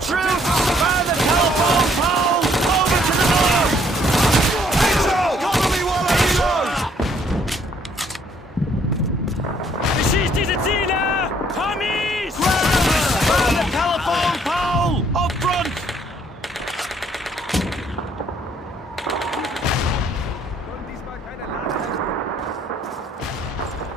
stay true the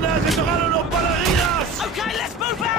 bananas! Okay, let's move back!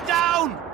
down!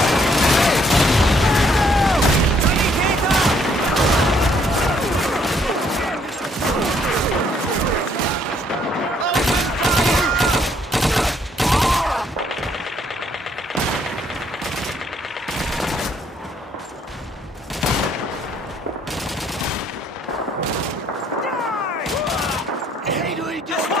just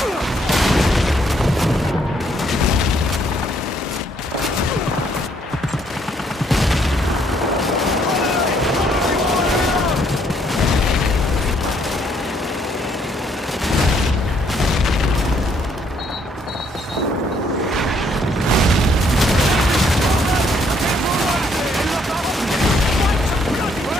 Ugh!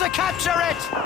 To capture it!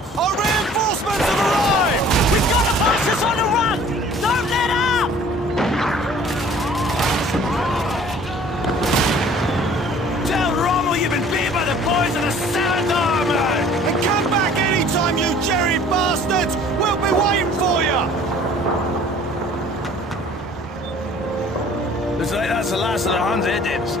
Maße Hans Adams.